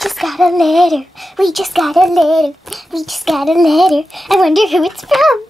just got a letter. We just got a letter. We just got a letter. I wonder who it's from.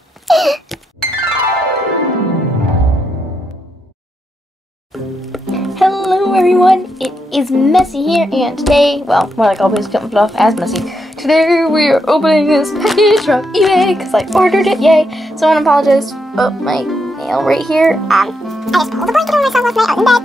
Hello everyone, it is Messy here and today, well, more like always coming off as Messy. Today we are opening this package from eBay because I ordered it, yay. So I want to apologize oh my nail right here. I just pulled blanket on myself last night. I was in bed.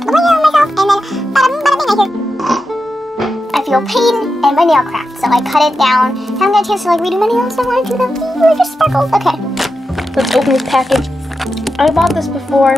A blanket on myself and then bada bada bing right here. I feel pain and my nail cracked, so I cut it down. I haven't got a chance to like redo my nails. I want to do them. They just sparkled. Okay. Let's open this package. I bought this before.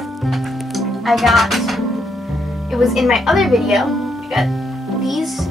I got, it was in my other video. I got these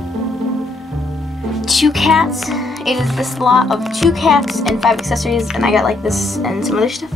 two cats. It is this lot of two cats and five accessories, and I got like this and some other stuff.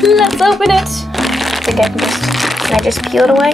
Let's open it. I think I can just, can I just peel it away?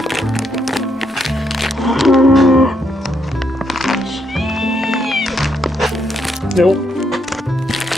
Nope.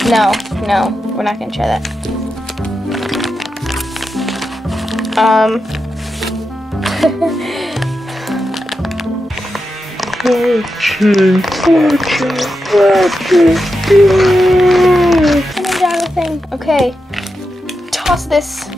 No, no, we're not gonna try that. Um. Fortune, fortune, fortune. Come on, Jonathan. Okay. Toss this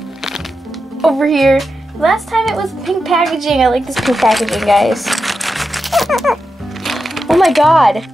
over here. Last time it was pink packaging. I like this pink packaging, guys. Oh my god.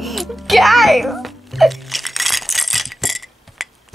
Guys!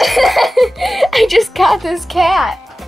I just got this cat.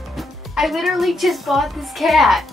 I literally just bought this cat.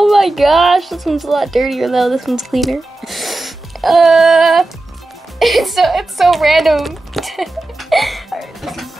Oh my gosh. This one's a lot dirtier though. This one's cleaner. Uh it's so it's so random. Alright, this is.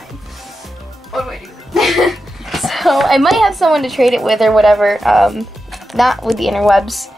What do I do? so I might have someone to trade it with or whatever. Um not with the interwebs.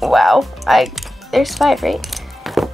Wow. I there's five, right?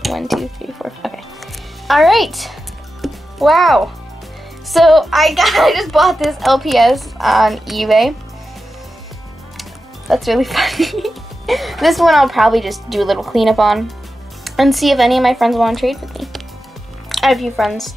One, two, three, four, five. Okay. Alright. Wow. So I got I just bought this LPS on eBay. That's really funny. this one I'll probably just do a little cleanup on and see if any of my friends want to trade with me. I have a few friends.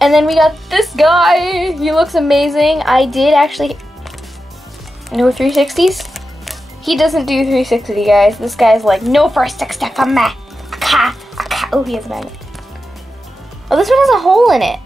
And then we got this guy. He looks amazing. I did actually no 360s. He doesn't do 360 guys. This guy's like no 360 for me. Aka, aka. Oh, he has a magnet. Oh, this one has a hole in it.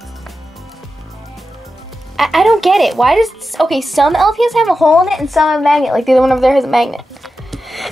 I, I don't get it. Why does okay? Some LPS have a hole in it and some have a magnet. Like the other one over there has a magnet.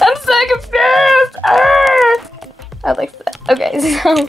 I'm so confused. Ah! I like that. Okay, so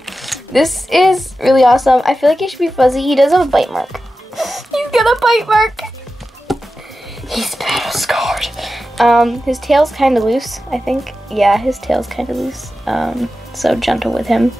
this is really awesome. I feel like he should be fuzzy. He does have a bite mark. He's got a bite mark. He's battle scarred. Um, his tail's kind of loose, I think. Yeah, his tail's kind of loose. Um, so gentle with him.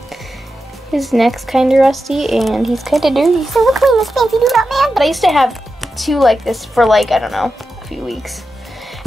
His neck's kind of rusty, and he's kind of dirty. So we'll clean this fancy up, man. But I used to have two like this for like, I don't know, a few weeks.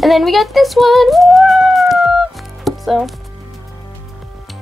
And then we got this one. So,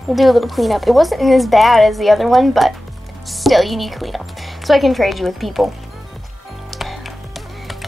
we'll do a little cleanup. It wasn't as bad as the other one, but still, you need cleanup. So I can trade you with people.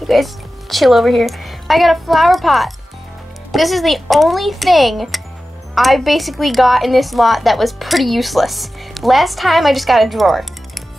You guys chill over here. I got a flower pot. This is the only thing I basically got in this lot that was pretty useless. Last time I just got a drawer,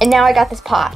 and now I got this pot.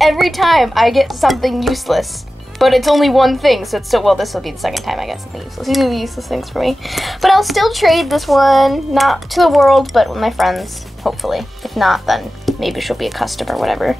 Every time I get something useless, but it's only one thing, so it's still, well, this will be the second time I get something useless. These are the useless things for me. But I'll still trade this one, not to the world, but with my friends, hopefully. If not, then maybe she'll be a customer, whatever.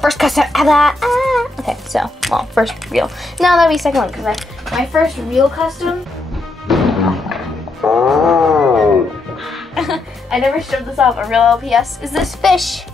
First customer ever. Ah. Okay, so, well, first real. No, that'll be second one, because my first real custom I never showed this off. A real LPS is this fish.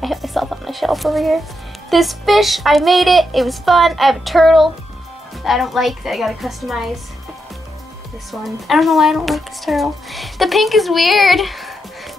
I hit myself on my shelf over here. This fish, I made it. It was fun. I have a turtle. I don't like that I gotta customize this one. I don't know why I don't like this turtle. The pink is weird.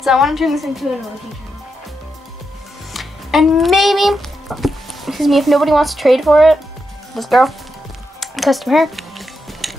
So I want to turn this into an emoji turtle. And maybe, excuse me, if nobody wants to trade for it, this girl, custom her.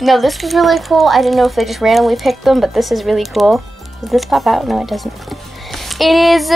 No, this was really cool. I didn't know if they just randomly picked them, but this is really cool. Does this pop out? No, it doesn't. It is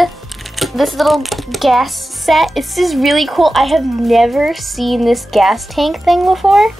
this little gas set. This is really cool. I have never seen this gas tank thing before.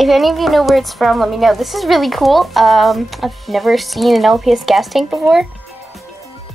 If any of you know where it's from, let me know. This is really cool. Um, I've never seen an LPS gas tank before.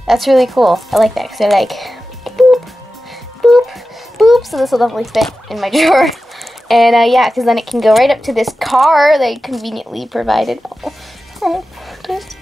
That's really cool. I like that because they're like boop, boop, boop. So this will definitely fit in my drawer. And uh, yeah, because then it can go right up to this car they conveniently provided. Oh, oh, this.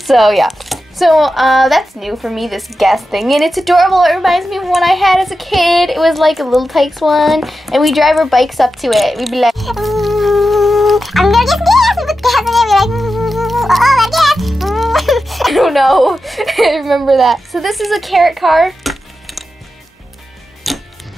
so yeah. So uh, that's new for me, this gas thing, and it's adorable. It reminds me of one I had as a kid. It was like a Little Tikes one, and we drive our bikes up to it. We'd be like, Mm, I'm gonna get gas and put gas in there. Be like, mm, oh, that gas. Mm. I don't know. I remember that. So this is a carrot car.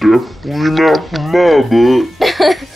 Definitely not for my butt.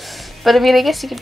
but I mean, I guess you could.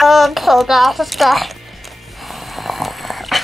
oh Okay, guys, let's go.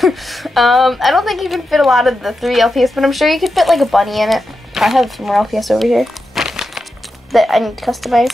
um, I don't think you can fit a lot of the three LPS, but I'm sure you could fit like a bunny in it. I have some more LPS over here that I need to customize.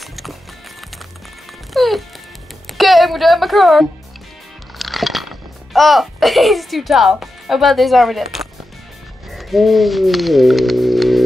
Okay, we're done my car. Oh, he's too tall. How about this armored in?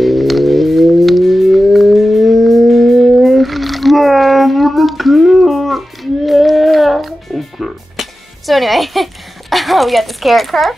Okay. So anyway, we got this carrot car,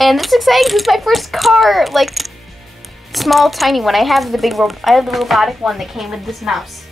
and it's exciting. This is my first car, like small, tiny one. I have the big, I have the robotic one that came with this mouse.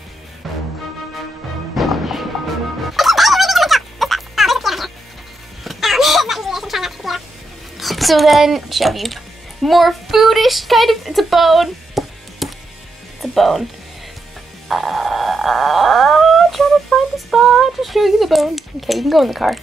So then, shove you. More foodish kind of. It's a bone. It's a bone. Uh, trying to find the spot to show you the bone. Okay, you can go in the car.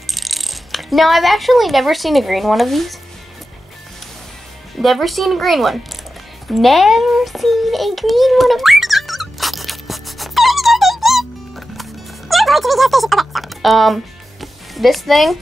Now, I've actually never seen a green one of these. Never seen a green one. Never seen a green one of Um, this thing.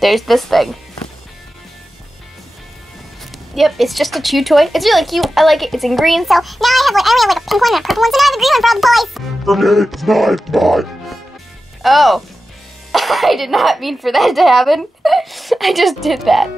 There's this thing. Yep, it's just a chew toy. It's really cute. I like it. It's in green. So now I have like I only have like a pink one and a purple one, so now I have a green one for all the boys. For me, it's not mine. Oh, I did not mean for that to happen. I just did that.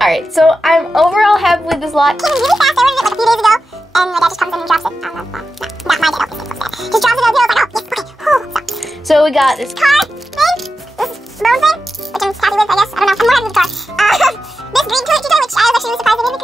All right, so I'm overall happy with this lot. Came in really fast. I like a few days ago, and my dad just comes in and drops it. Oh, no, no, not my dad. Okay, so just drops it there. Like, oh, yes, okay. Whew. So, So we got this. car thing, this bone thing, which I'm happy with, I guess. I don't know. I'm more happy with the car. Uh, this green which I was actually really surprised I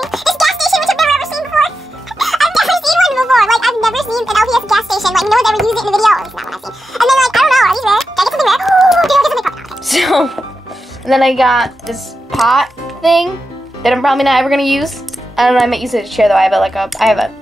and then I got this pot thing that I'm probably not ever gonna use. I don't know. I might use it as a chair though. I have a like a. I have a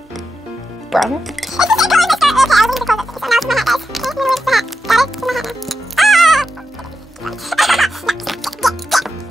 brown one. It's the same color as my skirt. Okay, I was looking for clothes. So now it's in my hat, guys. Okay, now it's in my hat. Got it? It's in my hat now. Ah!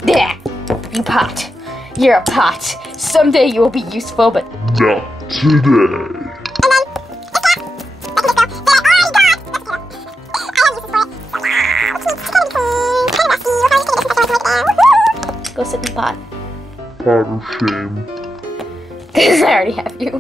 Yeah, you pot. You're a pot. Someday you will be useful, but Not today. Go sit in the pot. Pot of shame. Because I already have you.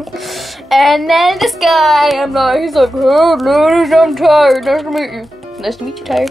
And then this guy, I'm not, he's like, oh, ladies, I'm tired. Nice to meet you. Nice to meet you, tired.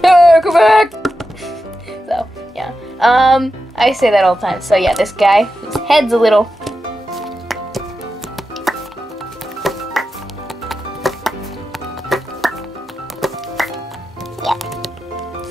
Hey, come back. So, yeah. Um, I say that all the time. So, yeah, this guy, his head's a little.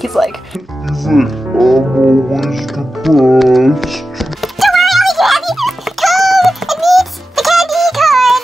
He's like, He's like, I'm always depressed. Don't worry, I'll make happy. Come and meet the candy corn.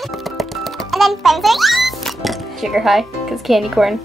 And then friends are yes. sugar high, because candy corn.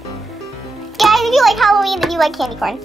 Guys, if you like Halloween, then you like candy corn.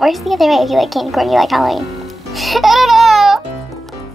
Or just the other way, if you like candy corn, you like Halloween. I don't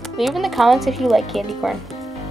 know. Leave in the comments if you like candy corn.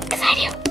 Because I do.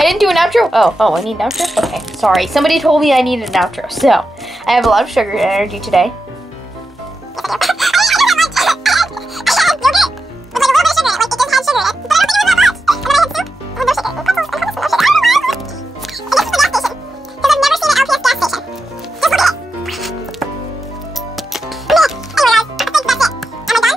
I didn't do an outro. Oh, oh, I need an outro? Okay, sorry. Somebody told me I needed an outro. So, I have a lot of sugar energy today.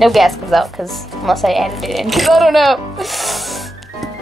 No gas comes out, because unless I added it in, because I don't know.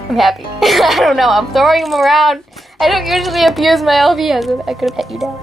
I'm happy. I don't know. I'm throwing them around. I don't usually abuse my LPS. I could have pet you down.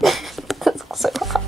That's so wrong.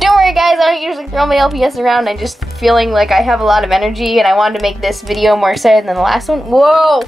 Don't worry, guys. I don't usually throw my LPS around. I'm just feeling like I have a lot of energy, and I wanted to make this video more exciting than the last one. Whoa!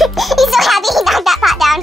He's so happy he knocked that pot down.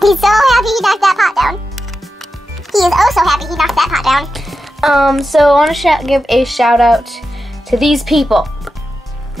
He's so happy he knocked that pot down. He is oh so happy he knocked that pot down. Um, so I want to give a shout out to these people.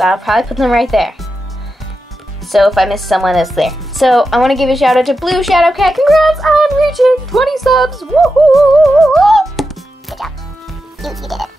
I'll probably put them right there. So if I miss someone, it's there. So I want to give a shout out to Blue Shadow Cat. Congrats on reaching 20 subs. Woohoo! Good job. You, you did it.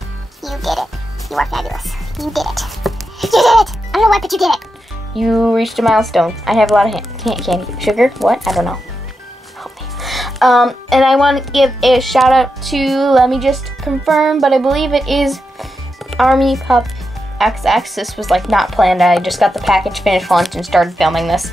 You did it. You are fabulous. You did it. You did it. I don't know what, but you did it. You reached a milestone. I have a lot of hand, hand candy. Sugar? What? I don't know. Help me. Um, and I want to give a shout out to, let me just confirm, but I believe it is Army Pup XX. This was like not planned. I just got the package finished lunch and started filming this.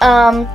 Um,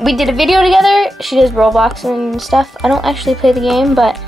we did a video together. She does Roblox and stuff. I don't actually play the game, but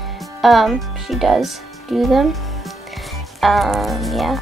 um, she does do them. Um, yeah,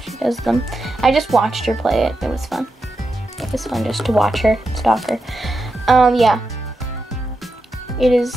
she does them. I just watched her play it. It was fun. It was fun just to watch her, stalk her. Um, yeah. It is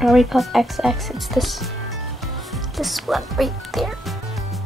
Army Puff XX. It's this this one right there.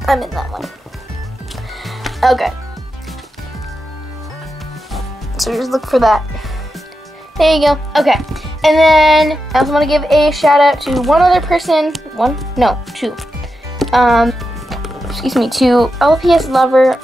I'm in that one. Okay. So just look for that. There you go. Okay. And then I also want to give a shout out to one other person. One? No, two. Um, excuse me, to LPS Lover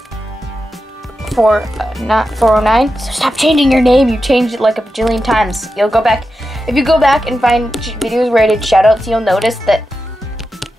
for uh, not 409. So stop changing your name. You changed it like a bajillion times. You'll go back. If you go back and find videos where I did shout outs, you'll notice that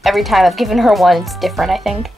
every time I've given her one, it's different, I think.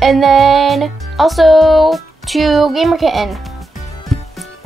And then also to Gamer Kitten.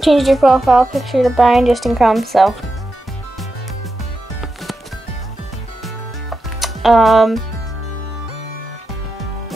Changed your profile picture to Brian Justin Crum, so. Um,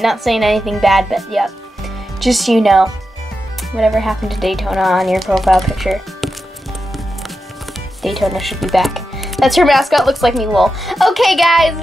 not saying anything bad, but yep. Just so you know, whatever happened to Daytona on your profile picture, Daytona should be back. That's her mascot, looks like me, lol. Okay, guys.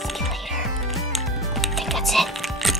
See you later. I think that's it.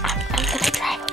I'm, I'm gonna drive